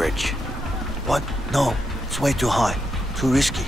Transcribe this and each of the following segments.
bridge. What? No, it's way too high. Too risky.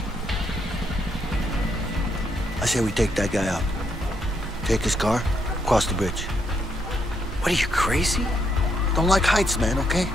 I say we take that guy out. Take his car, cross the bridge. What are you, crazy? Don't like heights, man, okay?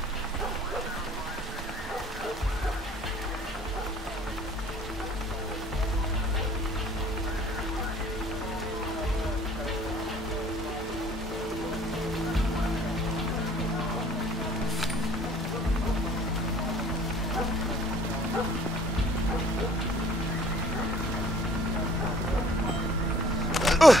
I'm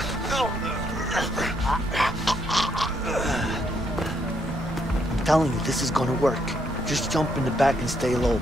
telling you, this is gonna work. Just jump in the back and stay low.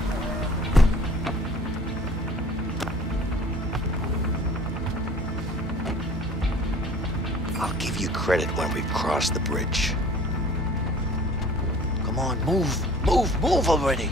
I'll give you credit when we've crossed the bridge. Come on, move, move, move already.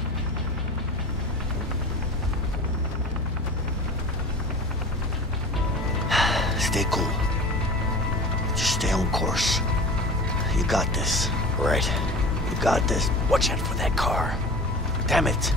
Stay cool. Just stay on course. You got this. Right. You got this. Watch out for that car. Damn it.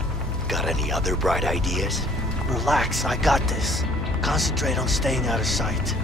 Got any other bright ideas? Relax, I got this. Concentrate on staying out of sight.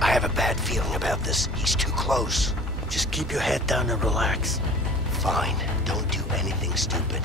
I have a bad feeling about this. He's too close. Just keep your head down and relax. Fine. Don't do anything stupid.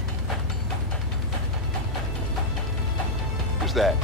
Who's that?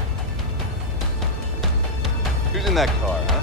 Who's in that car, huh?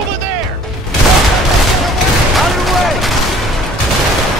Over there! Out of the way!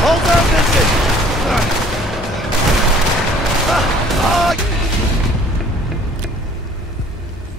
Hold on, Vincent!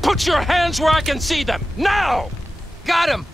Put your hands where I can see them! Now! Got him!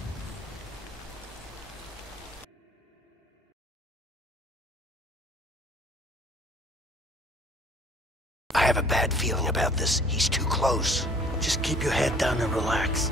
I have a bad feeling about this. He's too close. Just keep your head down and relax.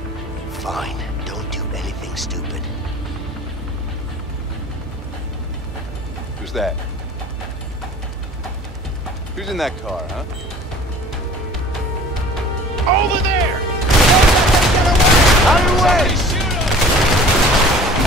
Fine. Don't do anything stupid. Who's that? Who's in that car, huh? Over there! Get away! Out of the way!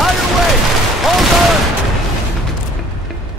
Out of the way! Hold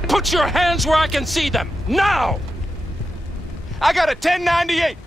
on! Put your hands where I can see them! Now! I got a 1098!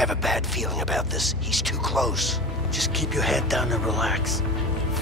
Have a bad feeling about this. He's too close. Just keep your head down and relax.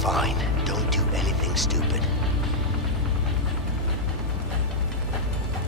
Fine. Don't do anything stupid.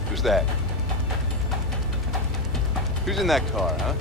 Who's that? Who's in that car, huh?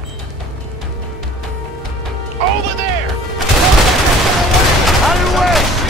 Over there! Out of the way!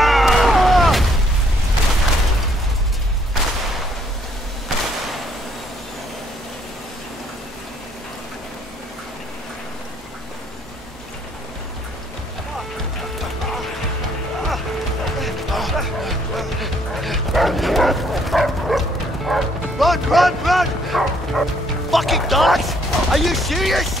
Run, run, run! Fucking dogs! Are you serious?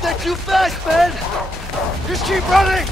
They're too fast, man! Just keep running!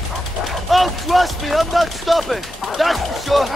Oh, trust me, I'm not stopping. That's for sure.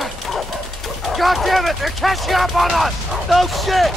God damn it! They're catching up on us! No shit!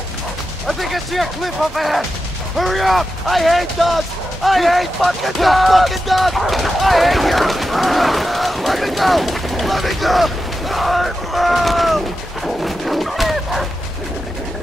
I think I see a cliff up ahead! Hurry up! I hate dogs! I hate fucking dogs! Fucking dogs! I hate you! Let me go! Let me go!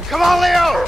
Come on, Leo!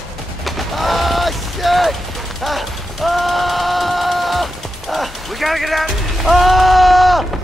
Ah, shit! Ah, ah, We gotta get out! ah!